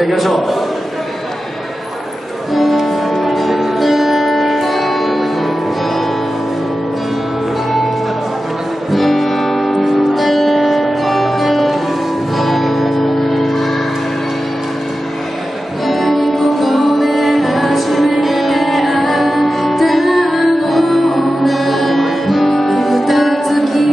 ゃあ行きましょう。